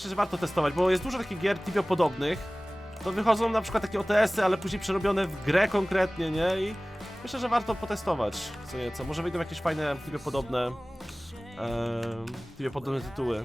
myślę, że warto testować, bo jest dużo takich gier TV podobnych. To wychodzą na przykład takie OTS-y, ale później przerobione w grę konkretnie, nie? I myślę, że warto potestować co nieco. Może wyjdą jakieś fajne TV podobne, em, TV podobne tytuły.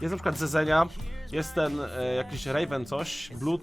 Jest na przykład Zezenia, jest ten e, jakiś Raven coś, Blood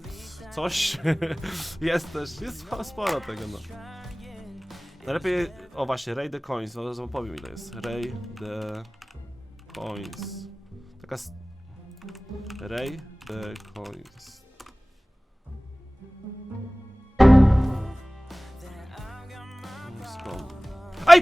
coś, jest też, jest spo- sporo tego no. Najlepiej, o właśnie, Ray the Coins, no no, powiem ile jest. Ray the Coins. Taka... Ray the Coins.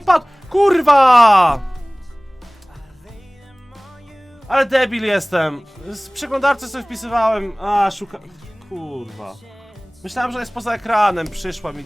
Padł! Kurwa! Ale debil jestem. Z przeglądarce sobie wpisywałem. A, szuka... Kurwa. Myślałem, że jest poza ekranem. Przyszła mi...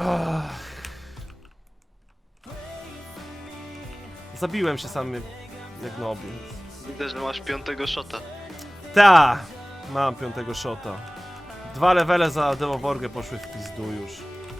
Ach. Zabiłem się sam jak- noby. Widzę, że masz piątego shota. Ta! Mam piątego shota. Dwa levele za Demoworgę poszły w pizdu już.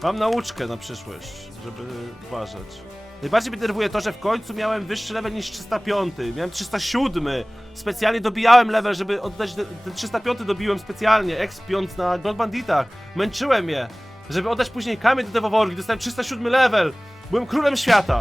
Mam nauczkę na przyszłość, żeby uważać. Najbardziej mnie denerwuje to, że w końcu miałem wyższy level niż 305. Miałem 307. Specjalnie dobijałem level, żeby oddać ten 305 dobiłem specjalnie, expiąc na Blood Banditach. Męczyłem je, żeby oddać później kamień do Demoworgi. Dostałem 307 level. Byłem królem świata.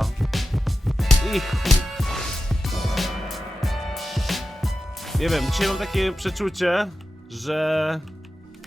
I Nie wiem, dzisiaj mam takie przeczucie, że.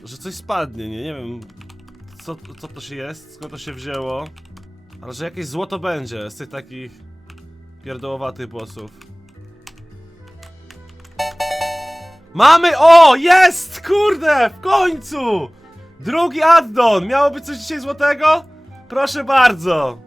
że coś spadnie, nie? Nie wiem, co, co to się jest, skąd to się wzięło. Ale że jakieś złoto będzie z tych takich pierdołowatych bossów. Mamy! O! Jest! Kurde! W końcu! Drugi addon! Miało być coś dzisiaj złotego? Proszę bardzo!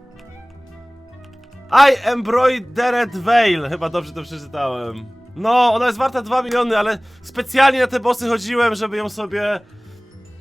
I Embroidered Veil, chyba dobrze to przeczytałem. No, ona jest warta 2 miliony, ale specjalnie na te bossy chodziłem, żeby ją sobie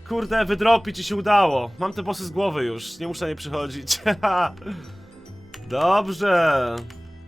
kurde wydropić i się udało. Mam te bossy z głowy już, nie muszę nie przychodzić. Dobrze.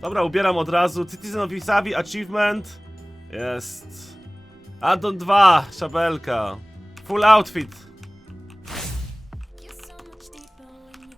Dobra, ubieram od razu. Citizen of Visavi Achievement. Jest. Addon 2, szabelka. Full outfit.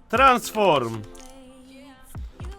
Transform.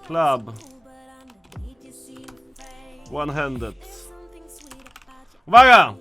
Club. One-handed. Uwaga!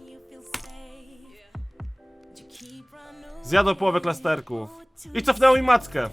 Zjadł połowę klasterków. I cofnęło mi mackę.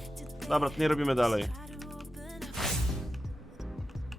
Dobra, to nie robimy dalej.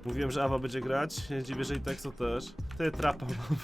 Mówiłem, że Awa będzie grać. Nie dziwię, że i Texo też. Ty, trapa mam.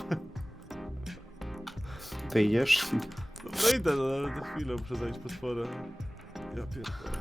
Wyjdziesz? No idę, no ale to chwilę muszę zająć potworem. Ja pierdolę.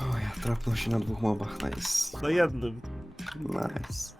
O, ja trapnął się na dwóch mobach, nice. Na jednym. Nice.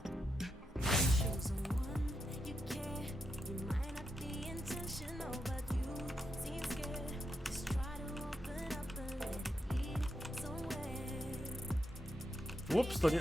Ups, to nie.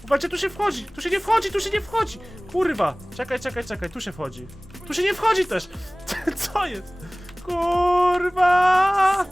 Zobaczcie, tu się wchodzi! Tu się nie wchodzi, tu się nie wchodzi! Kurwa! Czekaj, czekaj, czekaj, tu się wchodzi. Tu się nie wchodzi też! Co jest? Kurwa!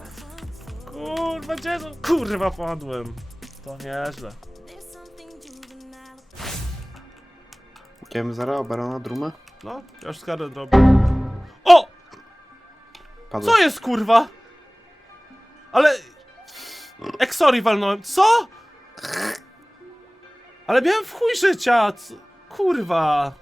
Kurwa, gdzie to? Kurwa, padłem. To nieźle. Idziemy zaraz, Barona, Druma? No, ja już skarę robię. O! Co jest kurwa? Ale... Exori walnąłem. Co? Ale miałem w chuj życia. Co? Kurwa.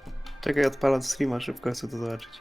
Czekaj, odpalam streama szybko, chcę to zobaczyć.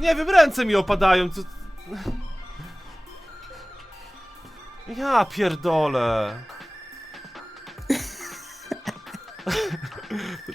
Nie wiem, ręce mi opadają. Co... Ja pierdolę.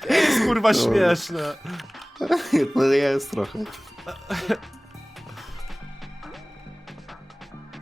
To jest kurwa śmieszne. No jest trochę.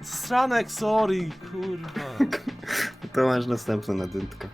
Sranek, sorry, kurwa. To masz następne na dętkę.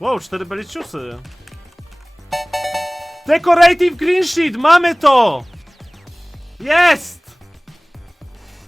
Wow, cztery beliciusy. Decorative green sheet, mamy to! Jest!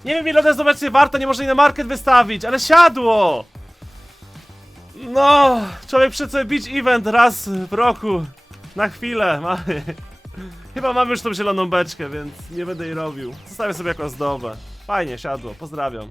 Nie wiem ile to jest obecnie warto, nie można jej na market wystawić, ale siadło! No, człowiek chce sobie bić event raz w roku. Na chwilę, mamy. Chyba mamy już tą zieloną beczkę, więc nie będę jej robił. Zostawię sobie jako ozdobę. Fajnie, siadło, pozdrawiam.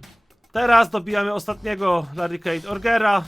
Teraz dobijamy ostatniego Larry Kate Orgera.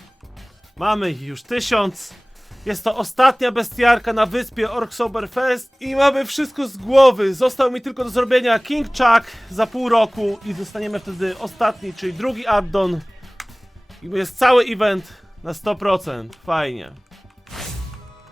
Mamy ich już tysiąc. Jest to ostatnia bestiarka na wyspie Orksoberfest i mamy wszystko z głowy. Został mi tylko do zrobienia King Chuck za pół roku i dostaniemy wtedy ostatni, czyli drugi addon. I jest cały event na 100%. Fajnie.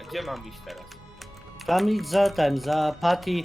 A gdzie mam iść teraz? Tam idź za ten, za Patty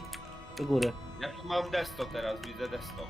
do góry. Ja tu mam desto teraz, widzę desto.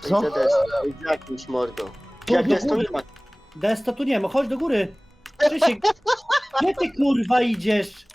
Co? Idę desto, idź jakimś mordo. Jak desto nie ma. Desto tu nie ma, chodź do góry. Krzysiek, gdzie ty kurwa idziesz?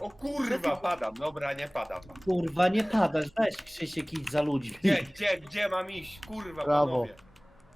O kurwa, padam, dobra, nie padam. Kurwa, nie padasz, weź Krzysiek idź za ludźmi. Gdzie, gdzie, gdzie mam iść? Kurwa, Brawo. panowie.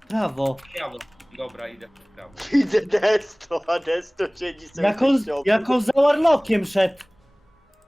Prawo. Prawo. Dobra, idę w prawo. Widzę desto, a desto siedzi sobie on, jak on za Warlockiem szedł.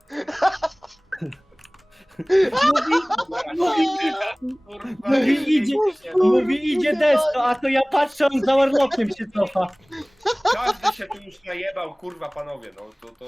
Mówi, mówi, mówi, idzie, mówi idzie Desto, a to ja patrzę, on za Warlockiem się cofa. Każdy się tu już najebał, kurwa, panowie, no to to...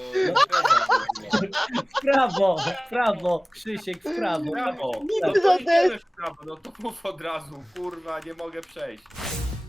W prawo, w prawo, Krzysiek, w prawo. Brawo! No to idziemy w prawo, no to mów od razu, kurwa, nie mogę przejść.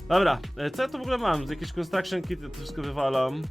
Dobra, e, co ja tu w ogóle mam? Jakieś construction kity, to wszystko wywalam.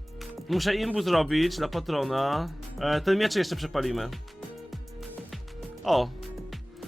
Muszę imbu zrobić dla patrona. E, ten miecze jeszcze przepalimy. O!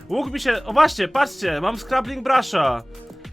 Łuk mi się... O właśnie, patrzcie, mam Scrabbling Brusha.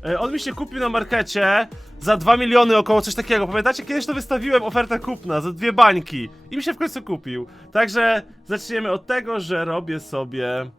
E, on mi się kupił na markecie za 2 miliony około, coś takiego. Pamiętacie, kiedyś to wystawiłem ofertę kupna za dwie bańki. I mi się w końcu kupił. Także zaczniemy od tego, że robię sobie...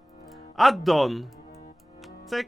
Addon. Cyk.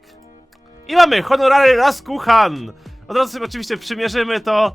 I mamy Honorary Raskuchan. Od razu sobie oczywiście przymierzymy to.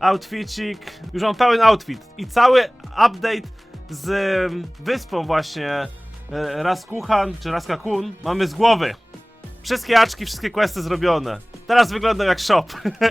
Outficik. Już mam pełen outfit. I cały update z wyspą właśnie Raskuchan, czy Raskakun mamy z głowy. Wszystkie aczki, wszystkie questy zrobione. Teraz wyglądam jak shop.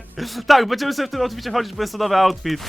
tak, będziemy sobie w tym outficie chodzić, bo jest to nowy outfit.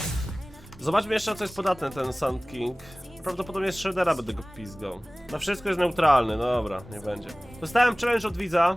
Zobaczmy jeszcze, na co jest podatny ten Sand King. Prawdopodobnie z shreddera będę go pizgał. Na wszystko jest neutralny, no dobra, nie będzie. Dostałem challenge od widza,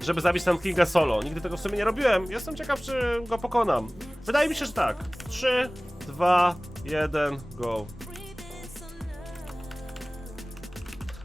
żeby zabić Sand Kinga solo. Nigdy tego w sumie nie robiłem. Jestem ciekaw, czy go pokonam. Wydaje mi się, że tak. 3, 2, 1, go.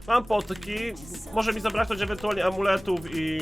Mam potki. Może mi zabraknąć ewentualnie amuletów i...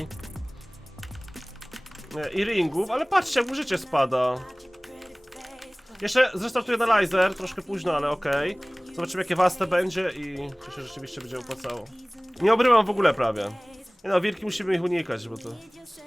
nie, I ringów, ale patrzcie, jak mu życie spada. Jeszcze zrestartuję Analyzer, troszkę późno, ale okej. Zobaczymy jakie waste będzie i czy się rzeczywiście będzie opłacało. Nie obrywam w ogóle prawie. Nie no, wilki musimy ich unikać, bo to...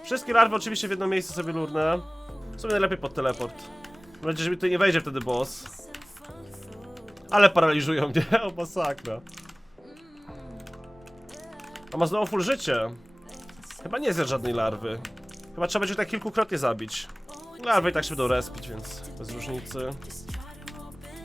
Wszystkie larwy oczywiście w jedno miejsce sobie lurnę. W sumie najlepiej pod teleport. Nadzieję, że mi tutaj nie wejdzie wtedy boss. Ale paraliżują mnie, o masakra. A ma znowu full życie. Chyba nie zjadł żadnej larwy. Chyba trzeba będzie tak kilkukrotnie zabić. Larwy i tak się będą respić, więc bez różnicy.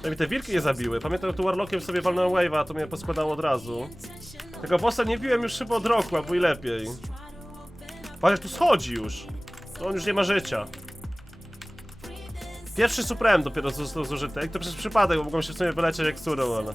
No mi te wilki nie zabiły. Pamiętam, tu Warlockiem sobie walnąłem wave'a, to mnie poskładało od razu. Tego bossa nie biłem już chyba od roku, albo i lepiej. Patrz, tu schodzi już. To on już nie ma życia. Pierwszy Supreme dopiero został zużyty. Jak to przez przypadek, bo mogą się w sumie wylecieć jak surą, ale...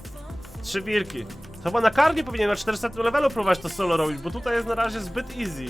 Trzy wilki. Chyba na karnie powinien na 400 levelu próbować to solo robić, bo tutaj jest na razie zbyt easy.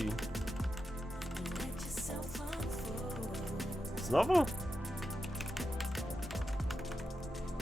Znowu?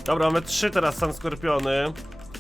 Dobra, mamy trzy teraz Sun Skorpiony.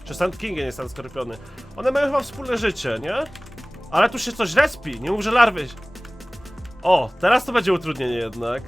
Czy Sand Kingiem jest Sun Skorpiony. One mają chyba wspólne życie, nie? Ale tu się coś respi, nie mów, że larwy. O, teraz to będzie utrudnienie jednak.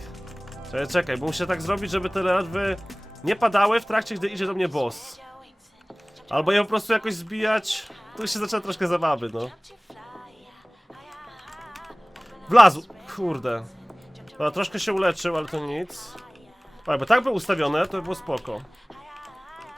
Czekaj, czekaj, bo muszę tak zrobić, żeby te larwy nie padały w trakcie, gdy idzie do mnie boss. Albo je po prostu jakoś zbijać. Tu się zaczyna troszkę zabawy, no. Wlazł! Kurde. Dobra, troszkę się uleczył, ale to nic. Ale bo tak by ustawione, to by było spoko.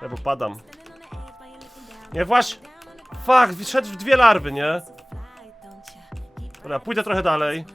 Ja bo padam. Nie, właśnie. Fuck, wszedł w dwie larwy, nie? Dobra, pójdę trochę dalej.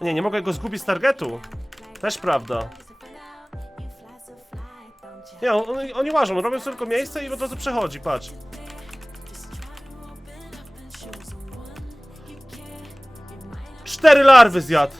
Nie, nie mogę go zgubić z targetu. Też prawda. Nie, on, oni, łażą, robią tylko miejsce i od razu przechodzi, patrz. Cztery larwy zjadł.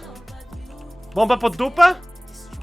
Bomba pod dupę?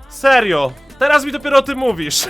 Serio? Teraz mi dopiero o tym mówisz.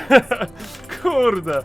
Kurde.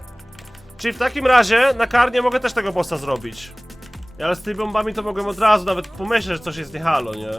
Czyli w takim razie na karnie mogę też tego bossa zrobić. Ale z tymi bombami to mogłem od razu nawet pomyśleć, że coś jest nie halo, nie?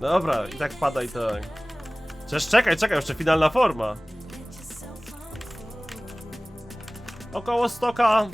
Dobra, i tak pada i tak. Przecież czekaj, czekaj, jeszcze finalna forma. Około stoka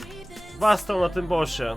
wastą na tym bossie.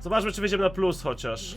Zobaczmy, czy wyjdziemy na plus chociaż.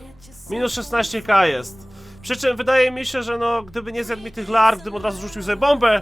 Minus 16k jest. Przy czym wydaje mi się, że no, gdyby nie zjadł mi tych larw, gdybym od razu rzucił sobie bombę,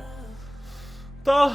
to...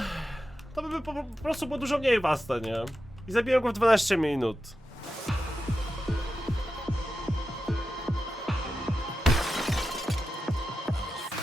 to by po, po prostu było dużo mniej waste, nie? I zabiłem go w 12 minut.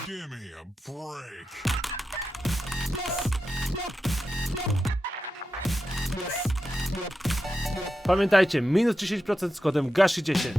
Give me a break. Pamiętajcie, minus 10% z kodem GASHI10.